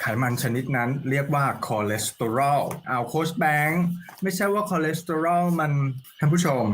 ไขมันชนิดนั้นเรียกว่าคอเลสเตอรอลเอาโคชแบงค์ไม่ใช่ว่าคอเลสเตอรอลมันท่านผู้ชม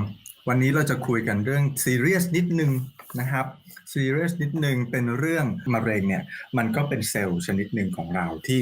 วันนี้เราจะคุยกันเรื่องซีเรียสนิดนึงนะครับซีเรียสนิดนึงเป็นเรื่องมะเร็งเนี่ยมันก็เป็นเซลล์ชนิดหนึ่งของเราที่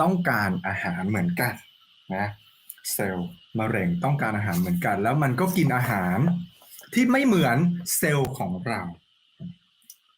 ต้องการอาหารเหมือนกันนะเซลล์มะเร็งต้องการอาหารเหมือนกัน แล้วมันก็กินอาหารที่ไม่เหมือนเซลล์ของเรา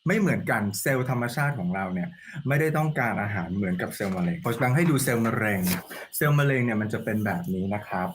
ไม่เหมือนกันเซลล์ธรรมชาติของเราเนี่ยไม่ได้ต้องการอาหารเหมือนกับเซลล์มะเร็งโคชแบงให้ดูเซลล์มะเร็ง เซลล์มะเร็งเนี่ยมันจะเป็นแบบนี้นะครับ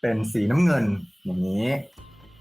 เป็นสีน้ำเงินอย่างนี้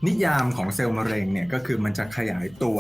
นิยามของเซลล์มะเร็งเนี่ยก็คือมันจะขยายตัว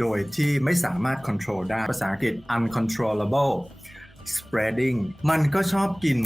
โดยที่ไม่สามารถ control ได้ภาษาอังกฤษ uncontrollable spreading มันก็ชอบกิน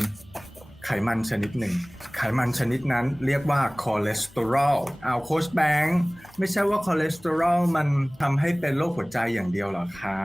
ไขมันชนิดหนึ่ง ไขมันชนิดนั้นเรียกว่าคอเลสเตอรอลเอาโคชแบงค์ไม่ใช่ว่าคอเลสเตอรอลมันทำให้เป็นโรคหัวใจอย่างเดียวหรอคะ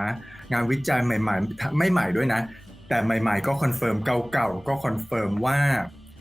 งานวิจัยใหม่ๆ ไม่ใหม่ด้วยนะ แต่ใหม่ๆก็คอนเฟิร์มเก่าๆ ก็คอนเฟิร์มว่า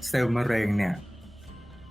เซลล์มะเร็งเนี่ย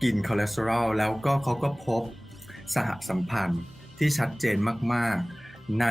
กินคอเลสเตอรอลแล้วก็เขาก็พบสหสัมพันธ์ที่ชัดเจนมากๆ ใน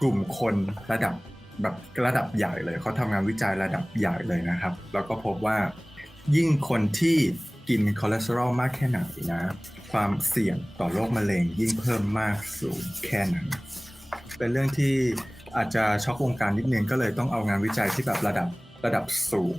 กลุ่มคนระดับ แบบระดับใหญ่เลยเขาทำงานวิจัยระดับใหญ่เลยนะครับ แล้วก็พบว่ายิ่งคนที่กินคอเลสเตอรอลมากแค่ไหนนะ ความเสี่ยงต่อโรคมะเร็งยิ่งเพิ่มมากสูงแค่นั้น เป็นเรื่องที่อาจจะช็อกวงการนิดนึงก็เลยต้องเอางานวิจัยที่แบบระดับระดับสูง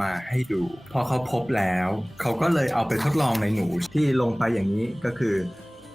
มาให้ดู พอเขาพบแล้ว เขาก็เลยเอาไปทดลองในหนูที่ลงไปอย่างนี้ก็คือ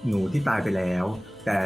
หนูที่ตายไปแล้ว แต่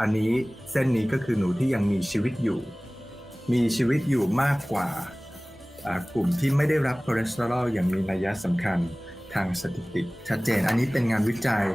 อันนี้เส้นนี้ก็คือหนูที่ยังมีชีวิตอยู่ มีชีวิตอยู่มากกว่ากลุ่มที่ไม่ได้รับคอเลสเตอรอลอย่างมีนัยสำคัญทางสถิติชัดเจน อันนี้เป็นงานวิจัย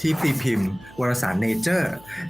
ที่ตีพิมพ์วารสาร Nature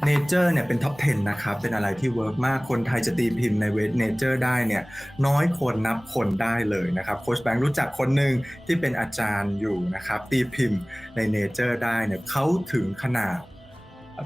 Nature เนี่ยเป็นท็อป 10 นะครับ เป็นอะไรที่เวิร์กมาก คนไทยจะตีพิมพ์ในเวท Nature ได้เนี่ยน้อยคนนับคนได้เลยนะครับ โค้ชแบงค์รู้จักคนหนึ่งที่เป็นอาจารย์อยู่นะครับ ตีพิมพ์ใน Nature ได้เนี่ยเขาถึงขนาด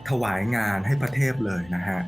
ถวายงานให้ประเทศเลยนะฮะ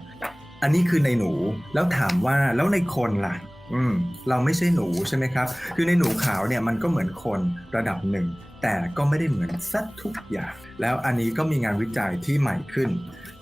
อันนี้คือในหนูแล้วถามว่าแล้วในคนล่ะ อืม เราไม่ใช่หนูใช่ไหมครับ คือในหนูขาวเนี่ยมันก็เหมือนคนระดับหนึ่ง แต่ก็ไม่ได้เหมือนสักทุกอย่าง แล้วอันนี้ก็มีงานวิจัยที่ใหม่ขึ้น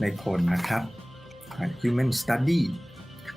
ในคนนะครับ Human Study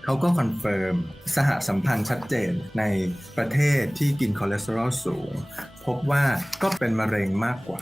เขาก็คอนเฟิร์มสหสัมพันธ์ชัดเจนในประเทศที่กินคอเลสเตอรอลสูง พบว่าก็เป็นมะเร็งมากกว่า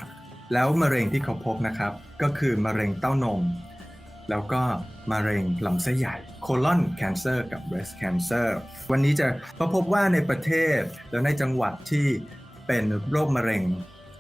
แล้วมะเร็งที่เขาพบนะครับ ก็คือมะเร็งเต้านม แล้วก็มะเร็งลำไส้ใหญ่ colon cancer กับ breast cancer วันนี้จะพบว่าในประเทศแล้วในจังหวัดที่เป็นโรคมะเร็ง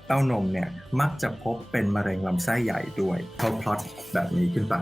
เต้านมเนี่ยมักจะพบเป็นมะเร็งลำไส้ใหญ่ด้วยเขาพลอตแบบนี้ขึ้นไป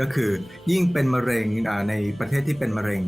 ก็คือยิ่งเป็นมะเร็งในประเทศที่เป็นมะเร็ง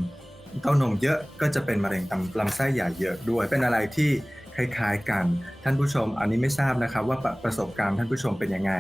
เต้านมเยอะก็จะเป็นมะเร็งลำลำไส้ใหญ่เยอะด้วย เป็นอะไรที่ คล้ายๆกัน ท่านผู้ชม อันนี้ไม่ทราบนะครับว่าประประสบการณ์ท่านผู้ชมเป็นยังไง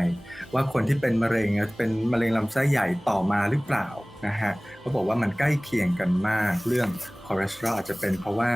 ว่าคนที่เป็นมะเร็งเป็นมะเร็งลำไส้ใหญ่ต่อมาหรือเปล่านะฮะเขาบอกว่ามันใกล้เคียงกันมากเรื่องคอเลสเตอรอลอาจจะเป็นเพราะว่า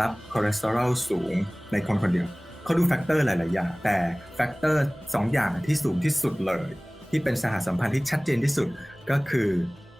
รับคอเลสเตอรอลสูงในคนคนเดียวเขาดูแฟกเตอร์หลายๆอย่างแต่แฟกเตอร์สองอย่างที่สูงที่สุดเลย ที่เป็นสหสัมพันธ์ที่ชัดเจนที่สุดก็คือ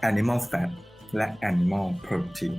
animal fat และ animal protein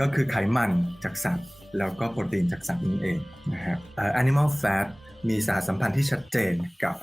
ก็คือไขมันจากสัตว์ แล้วก็โปรตีนจากสัตว์นั่นเองนะฮะเอ่อ animal fat มีสหสัมพันธ์ที่ชัดเจนกับ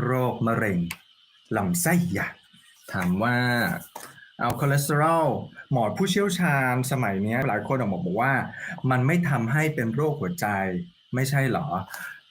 โรคมะเร็งลำไส้ใหญ่ถามว่าเอาคอเลสเตอรอลหมอผู้เชี่ยวชาญสมัยนี้หลายคนออกมาบอกว่า มันไม่ทำให้เป็นโรคหัวใจไม่ใช่เหรอ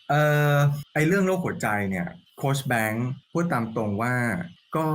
เออไอเรื่องโรคหัวใจเนี่ยโคชแบงค์พูดตามตรงว่าก็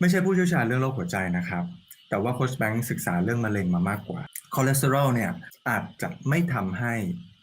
ไม่ใช่ผู้เชี่ยวชาญเรื่องโรคหัวใจนะครับ แต่ว่าโค้ชแบงค์ศึกษาเรื่องมะเร็งมามากกว่าคอเลสเตอรอลเนี่ยอาจจะไม่ทำให้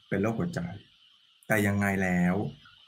เป็นโรคหัวใจ แต่ยังไงแล้ว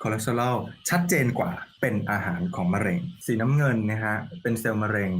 คอเลสเตอรอลชัดเจนกว่าเป็นอาหารของมะเร็ง สีน้ำเงินนะฮะเป็นเซลล์มะเร็ง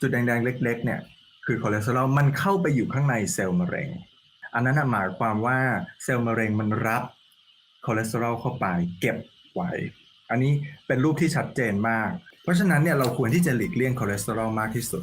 จุดแดงๆเล็ก ๆ เนี่ยคือคอเลสเตอรอลมันเข้าไปอยู่ข้างในเซลล์มะเร็ง อันนั้นหมายความว่าเซลล์มะเร็งมันรับคอเลสเตอรอลเข้าไปเก็บไว้ อันนี้เป็นรูปที่ชัดเจนมาก เพราะฉะนั้นเนี่ยเราควรที่จะหลีกเลี่ยงคอเลสเตอรอลมากที่สุด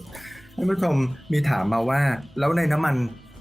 ท่านผู้ชมมีถามมาว่า แล้วในน้ำมัน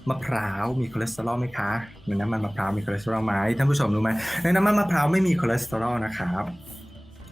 มะพร้าวมีคอเลสเตอรอลไหมคะในน้ำมันมะพร้าวมีคอเลสเตอรอลไหมท่านผู้ชมรู้ไหมในน้ำมันมะพร้าวไม่มีคอเลสเตอรอลนะครับ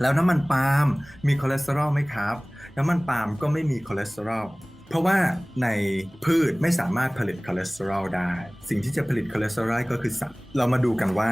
แล้วน้ำมันปาล์มมีคอเลสเตอรอลไหมครับ น้ำมันปาล์มก็ไม่มีคอเลสเตอรอลเพราะว่าในพืชไม่สามารถผลิตคอเลสเตอรอลได้ สิ่งที่จะผลิตคอเลสเตอรอลก็คือสัตว์เรามาดูกันว่า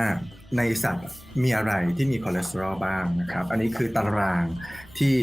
ในสัตว์มีอะไรที่มีคอเลสเตอรอลบ้างนะครับ อันนี้คือตารางที่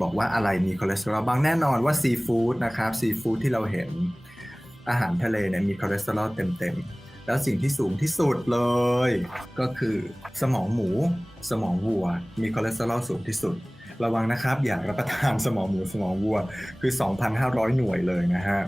บอกว่าอะไรมีคอเลสเตอรอลบ้างแน่นอนว่าซีฟู้ดนะครับซีฟู้ดที่เราเห็นอาหารทะเลเนี่ยมีคอเลสเตอรอลเต็มๆ แล้วสิ่งที่สูงที่สุดเลย ก็คือสมองหมู สมองวัว มีคอเลสเตอรอลสูงที่สุด ระวังนะครับ อย่ารับประทานสมองหมูสมองวัวคือ 2,500 หน่วยเลยนะฮะ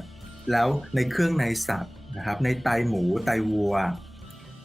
แล้วในเครื่องในสัตว์นะครับในไตหมูไตวัว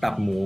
ตับหมู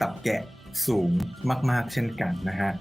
ตับแกะ สูงมาก ๆ เช่นกันนะฮะ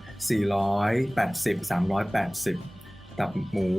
480 380 ตับหมู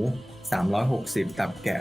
360 ตับแกะ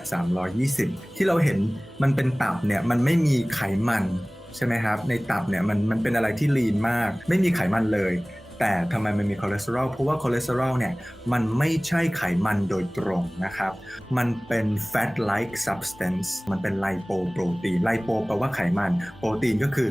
320 ที่เราเห็นมันเป็นตับเนี่ยมันไม่มีไขมันใช่ไหมครับ ในตับเนี่ยมันมันเป็นอะไรที่ลีนมาก ไม่มีไขมันเลย แต่ทำไมมันมีคอเลสเตอรอลเพราะว่าคอเลสเตอรอลเนี่ยมันไม่ใช่ไขมันโดยตรงนะครับ มันเป็น fat like substance มันเป็นไลโปโปรตีนไลโปแปลว่าไขมัน โปรตีนก็คือ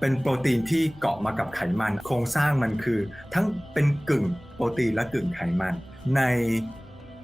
เป็นโปรตีนที่เกาะมากับไขมัน โครงสร้างมันคือ ทั้งเป็นกึ่งโปรตีนและกึ่งไขมัน ใน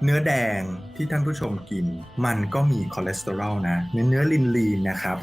เนื้อแดงที่ท่านผู้ชมกิน มันก็มีคอเลสเตอรอลนะเนื้อเนื้อลินลีนนะครับ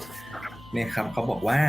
เนี่ยครับเขาบอกว่า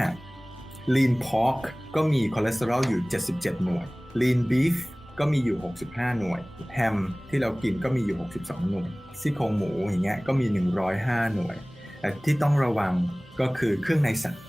lean pork ก็มีคอเลสเตอรอลอยู่ 77 หน่วย lean beef ก็มีอยู่ 65 หน่วย แฮมที่เรากินก็มีอยู่ 62 หน่วยซี่โครงหมูอย่างเงี้ยก็มี 105 หน่วยแต่ที่ต้องระวังก็คือเครื่องในสัตว์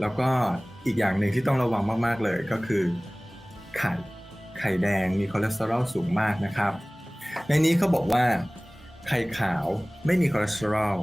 แล้วก็อีกอย่างหนึ่งที่ต้องระวังมาก ๆ เลยก็คือไข่ไข่แดงมีคอเลสเตอรอลสูงมากนะครับ ในนี้เขาบอกว่าไข่ขาวไม่มีคอเลสเตอรอล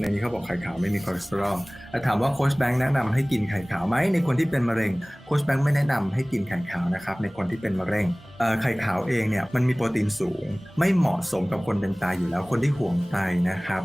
ในนี้เขาบอกไข่ขาวไม่มีคอเลสเตอรอลแต่ถามว่าโค้ชแบงค์แนะนำให้กินไข่ขาวไหมในคนที่เป็นมะเร็งโค้ชแบงค์ไม่แนะนำให้กินไข่ขาวนะครับในคนที่เป็นมะเร็งไข่ขาวเองเนี่ยมันมีโปรตีนสูง ไม่เหมาะสมกับคนเป็นไตอยู่แล้วคนที่ห่วงไตนะครับ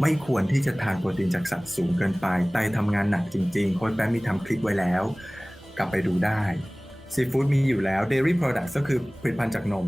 ไม่ควรที่จะทานโปรตีนจากสัตว์สูงเกินไป ไตทำงานหนักจริงๆ โค้ชแบงค์มีทำคลิปไว้แล้ว กลับไปดูได้ ซีฟู้ดมีอยู่แล้ว Dairy Products ก็คือผลิตภัณฑ์จากนม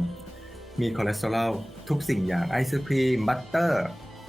มีคอเลสเตอรอลทุกสิ่งอย่างไอศครีม บัตเตอร์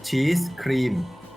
ชีส ครีม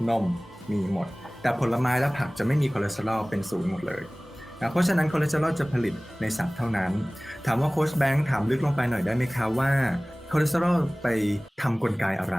นม มีหมด แต่ผลไม้และผักจะไม่มีคอเลสเตอรอลเป็นศูนย์หมดเลยนะเพราะฉะนั้นคอเลสเตอรอลจะผลิตในสัตว์เท่านั้น ถามว่าโค้ชแบงค์ถามลึกลงไปหน่อยได้ไหมคะว่าคอเลสเตอรอลไปทำกลไกอะไร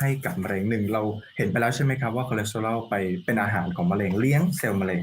ให้กับมะเร็งหนึ่งเราเห็นไปแล้วใช่ไหมครับว่าคอเลสเตอรอลไปเป็นอาหารของมะเร็งเลี้ยงเซลล์มะเร็ง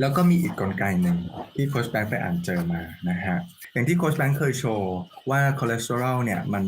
แล้วก็มีอีกกลไกหนึ่งที่โค้ชแบงค์ไปอ่านเจอมานะฮะอย่างที่โค้ชแบงค์เคยโชว์ว่าคอเลสเตอรอลเนี่ยมัน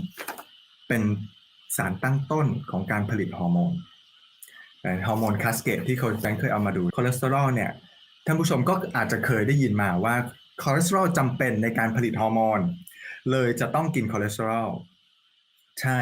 เป็นสารตั้งต้นของการผลิตฮอร์โมนแต่ฮอร์โมนคาสเกตที่โค้ชแบงค์เคยเอามาดูคอเลสเตอรอลเนี่ยท่านผู้ชมก็อาจจะเคยได้ยินมาว่าคอเลสเตอรอลจำเป็นในการผลิตฮอร์โมนเลยจะต้องกินคอเลสเตอรอลใช่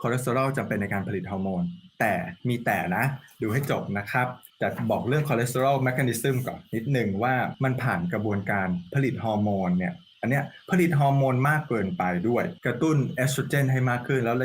คอเลสเตอรอลจำเป็นในการผลิตฮอร์โมน แต่มีแต่นะ ดูให้จบนะครับแต่บอกเรื่องคอเลสเตอรอลแมคานิซึมก่อนนิดหนึ่งว่ามันผ่านกระบวนการผลิตฮอร์โมนเนี่ยอันเนี้ยผลิตฮอร์โมนมากเกินไปด้วย กระตุ้นเอสโตรเจนให้มากขึ้นแล้ว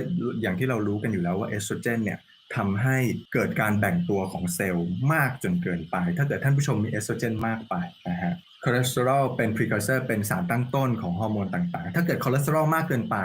อย่างที่เรารู้กันอยู่แล้วว่าเอสโตรเจนเนี่ยทำให้เกิดการแบ่งตัวของเซลล์มากจนเกินไป ถ้าเกิดท่านผู้ชมมีเอสโตรเจนมากไปนะฮะ คอเลสเตอรอลเป็น precursor เป็นสารตั้งต้นของฮอร์โมนต่างๆ ถ้าเกิดคอเลสเตอรอลมากเกินไป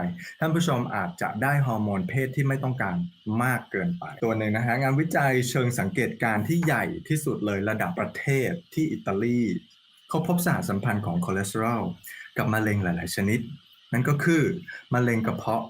ท่านผู้ชมอาจจะได้ฮอร์โมนเพศที่ไม่ต้องการมากเกินไป ตัวหนึ่งนะฮะ งานวิจัยเชิงสังเกตการณ์ที่ใหญ่ที่สุดเลยระดับประเทศที่อิตาลีเขาพบสารสัมพันธ์ของคอเลสเตอรอลกับมะเร็งหลาย ๆ ชนิด นั่นก็คือมะเร็งกระเพาะ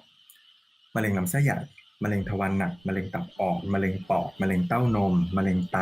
มะเร็งลำไส้ใหญ่มะเร็งทวารหนักมะเร็งตับอ่อนมะเร็งปอดมะเร็งเต้านมมะเร็งไต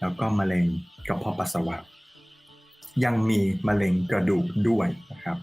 แล้วก็มะเร็งกระเพาะปัสสาวะ ยังมีมะเร็งกระดูกด้วยนะครับ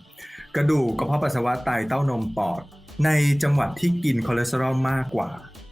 กระดูกกระเพาะปัสสาวะไตเต้านมปอด ในจังหวัดที่กินคอเลสเตอรอลมากกว่า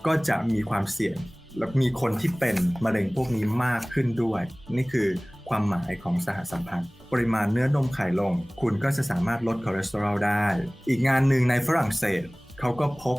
ก็จะมีความเสี่ยงและมีคนที่เป็นมะเร็งพวกนี้มากขึ้นด้วย นี่คือความหมายของสหสัมพันธ์ ปริมาณเนื้อนมไข่ลง คุณก็จะสามารถลดคอเลสเตอรอลได้ อีกงานหนึ่งในฝรั่งเศสเขาก็พบ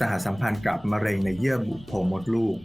สหสัมพันธ์กับมะเร็งในเยื่อบุโพรงมดลูก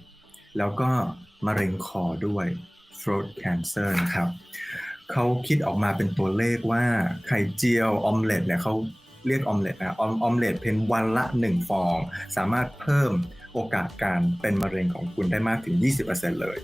แล้วก็มะเร็งคอด้วย throat cancer นะครับ เขาคิดออกมาเป็นตัวเลขว่าไข่เจียวออมเล็ตเนี่ยเขาเรียกออมเล็ตนะออมออมเล็ตเพียงวันละ 1 ฟอง สามารถเพิ่มโอกาสการเป็นมะเร็งของคุณได้มากถึง 20%เลย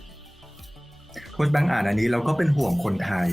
โค้ชแบงค์อ่านอันนี้เราก็เป็นห่วงคนไทย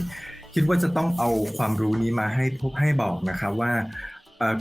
คิดว่าจะต้องเอาความรู้นี้มาให้พบให้บอกนะครับว่า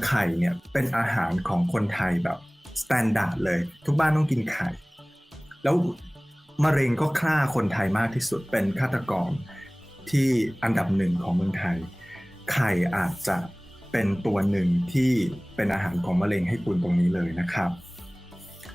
ไข่เนี่ยเป็นอาหารของคนไทยแบบสแตนดาร์ดเลย ทุกบ้านต้องกินไข่ แล้วมะเร็งก็ฆ่าคนไทยมากที่สุดเป็นฆาตกร ที่อันดับหนึ่งของเมืองไทย ไข่อาจจะเป็นตัวหนึ่งที่เป็นอาหารของมะเร็งให้คุณตรงนี้เลยนะครับ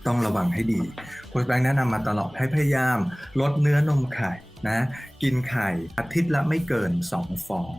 ต้องระวังให้ดีโค้ชแบงค์แนะนำมาตลอดให้พยายาม ลดเนื้อนมไข่นะกินไข่อาทิตย์ละไม่เกิน 2 ฟอง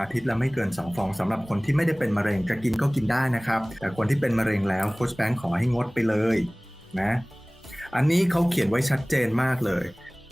อาทิตย์ละไม่เกิน 2 ฟองสำหรับคนที่ไม่ได้เป็นมะเร็งจะกินก็กินได้นะครับ แต่คนที่เป็นมะเร็งแล้วโค้ชแบงค์ขอให้งดไปเลยนะอันนี้เขาเขียนไว้ชัดเจนมากเลย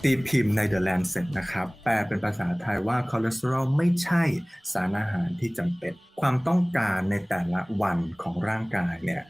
ตีพิมพ์ใน The Lancet นะครับ แปลเป็นภาษาไทยว่าคอเลสเตอรอลไม่ใช่สารอาหารที่จำเป็น ความต้องการในแต่ละวันของร่างกายเนี่ย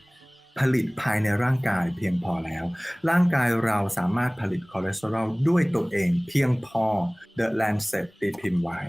ผลิตภายในร่างกายเพียงพอแล้ว ร่างกายเราสามารถผลิตคอเลสเตอรอลด้วยตัวเองเพียงพอ The Lancet ตีพิมพ์ไว้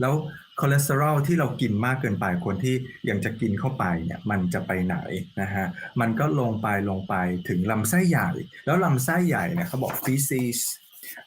แล้วคอเลสเตอรอลที่เรากินมากเกินไปคนที่ยังจะกินเข้าไปเนี่ยมันจะไปไหนนะฮะมันก็ลงไปลงไปถึงลำไส้ใหญ่ แล้วลำไส้ใหญ่เนี่ยเขาบอก feces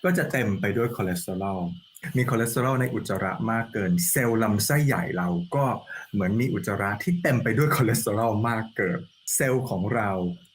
ก็จะเต็มไปด้วยคอเลสเตอรอลมีคอเลสเตอรอลในอุจจาระมากเกิน เซลล์ลำไส้ใหญ่เราก็เหมือนมีอุจจาระที่เต็มไปด้วยคอเลสเตอรอลมากเกิน เซลล์ของเรา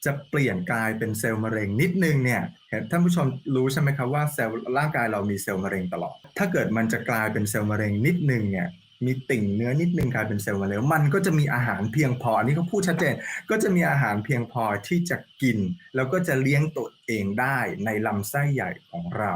จะเปลี่ยนกลายเป็นเซลล์มะเร็งนิดนึงเนี่ยเห็นท่านผู้ชมรู้ใช่ไหมครับว่าเซลล์ร่างกายเรามีเซลล์มะเร็งตลอด ถ้าเกิดมันจะกลายเป็นเซลล์มะเร็งนิดนึงเนี่ย มีติ่งเนื้อนิดนึงกลายเป็นเซลล์มะเร็งมันก็จะมีอาหารเพียงพออันนี้เขาพูดชัดเจนก็จะมีอาหารเพียงพอที่จะกิน แล้วก็จะเลี้ยงตัวเองได้ในลำไส้ใหญ่ของเรา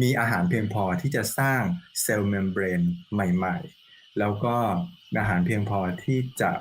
มีอาหารเพียงพอที่จะสร้างเซลล์เมมเบรนใหม่ ๆ แล้วก็อาหารเพียงพอที่จะ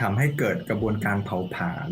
ทำให้เกิดกระบวนการเผาผลาญ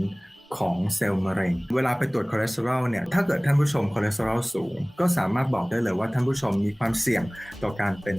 ของเซลล์มะเร็ง เวลาไปตรวจคอเลสเตอรอลเนี่ย ถ้าเกิดท่านผู้ชมคอเลสเตอรอลสูง ก็สามารถบอกได้เลยว่าท่านผู้ชมมีความเสี่ยงต่อการเป็น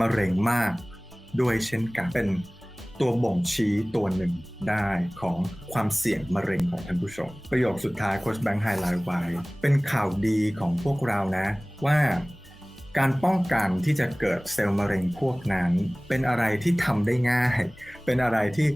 มะเร็งมาก ด้วยเช่นกันเป็นตัวบ่งชี้ตัวหนึ่งได้ของความเสี่ยงมะเร็งของท่านผู้ชม ประโยคสุดท้ายโค้ชแบงค์ไฮไลท์ไว้ เป็นข่าวดีของพวกเรานะ ว่าการป้องกันที่จะเกิดเซลล์มะเร็งพวกนั้น เป็นอะไรที่ทำได้ง่าย เป็นอะไรที่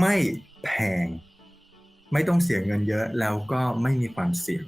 ไม่แพง ไม่ต้องเสียเงินเยอะแล้วก็ไม่มีความเสี่ยง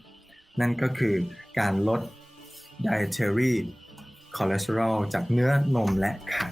นั่นก็คือการลด dietary คอเลสเตอรอลจากเนื้อนมและไข่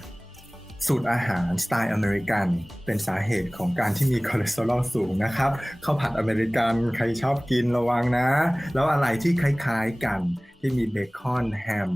สูตรอาหารสไตล์อเมริกัน เป็นสาเหตุของการที่มีคอเลสเตอรอลสูงนะครับข้าวผัดอเมริกันใครชอบกินระวังนะ แล้วอะไรที่คล้ายๆกันที่มีเบคอนแฮม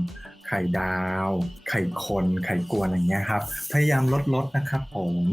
ไข่ดาว ไข่คนไข่กวนอย่างเงี้ยครับ พยายามลดลดๆนะครับผม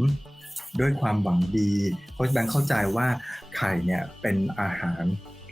ด้วยความหวังดีโค้ชแบงค์เข้าใจว่าไข่เนี่ยเป็นอาหาร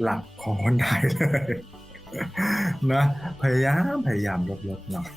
หลักของคนไทยเลยนะพยายามพยายามลดลดหน่อย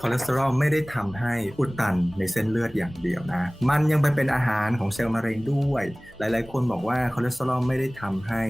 คอเลสเตอรอลไม่ได้ทำให้อุดตันในเส้นเลือดอย่างเดียวนะ มันยังไปเป็นอาหารของเซลล์มะเร็งด้วย หลายๆ คนบอกว่าคอเลสเตอรอลไม่ได้ทำให้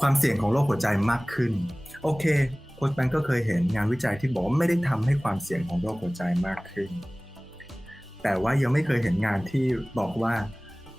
ความเสี่ยงของโรคหัวใจมากขึ้น โอเคโค้ชแบงค์ก็เคยเห็นงานวิจัยที่บอกว่าไม่ได้ทำให้ความเสี่ยงของโรคหัวใจมากขึ้น แต่ว่ายังไม่เคยเห็นงานที่บอกว่า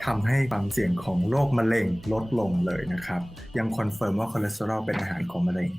ทำให้ความเสี่ยงของโรคมะเร็งลดลงเลยนะครับ ยังคอนเฟิร์มว่าคอเลสเตอรอลเป็นอาหารของมะเร็ง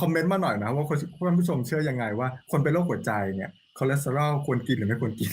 คอมเมนต์มาหน่อยนะว่าคนท่านผู้ชมเชื่อยังไงว่าคนเป็นโรคหัวใจเนี่ยคอเลสเตอรอลควรกินหรือไม่ควรกิน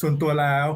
ส่วนตัวแล้ว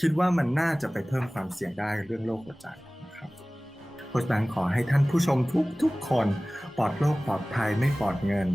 คิดว่ามันน่าจะไปเพิ่มความเสี่ยงได้เรื่องโรคหัวใจนะครับโค้ชแบงค์ขอให้ท่านผู้ชมทุกทุกคนปลอดโรคปลอดภัยไม่ปลอดเงิน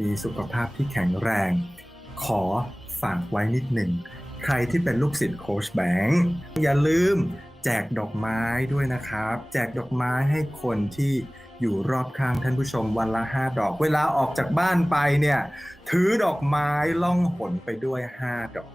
มีสุขภาพที่แข็งแรง ขอฝากไว้นิดหนึ่ง ใครที่เป็นลูกศิษย์โค้ชแบงค์อย่าลืมแจกดอกไม้ด้วยนะครับ แจกดอกไม้ให้คนที่ อยู่รอบข้างท่านผู้ชมวันละ5ดอก เวลาออกจากบ้านไปเนี่ย ถือดอกไม้ล่องหนไปด้วย5ดอก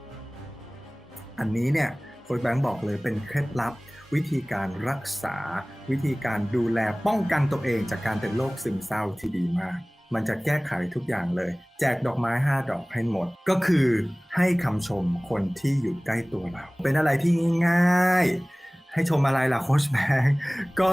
อันนี้เนี่ยโค้ชแบงค์บอกเลยเป็นเคล็ดลับวิธีการรักษา วิธีการดูแลป้องกันตัวเองจากการเป็นโรคซึมเศร้าที่ดีมาก มันจะแก้ไขทุกอย่างเลย แจกดอกไม้ 5 ดอกให้หมด ก็คือให้คำชมคนที่อยู่ใกล้ตัวเรา เป็นอะไรที่ง่าย ๆ ให้ชมอะไรล่ะโค้ชแบงค์ก็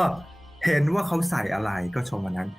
เห็นว่าเขาใส่อะไรก็ชมวันนั้น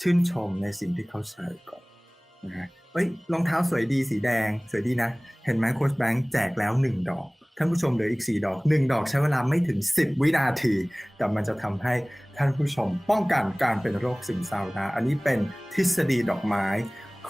ชื่นชมในสิ่งที่เขาใส่ก่อนนะฮะเอ้ยรองเท้าสวยดีสีแดงสวยดีนะ เห็นไหมโค้ชแบงค์แจกแล้วหนึ่งดอก ท่านผู้ชมเหลืออีกสี่ดอกหนึ่งดอกใช้เวลาไม่ถึงสิบวินาที แต่มันจะทำให้ท่านผู้ชมป้องกันการเป็นโรคซึมเศร้านะ อันนี้เป็นทฤษฎีดอกไม้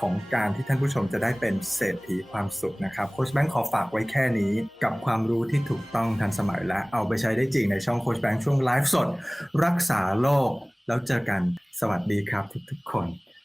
ของการที่ท่านผู้ชมจะได้เป็นเศรษฐีความสุขนะครับโคชแบงค์ขอฝากไว้แค่นี้ กับความรู้ที่ถูกต้องทันสมัยและเอาไปใช้ได้จริงในช่องโคชแบงค์ช่วงไลฟ์สด รักษาโรคแล้วเจอกันสวัสดีครับทุกๆคน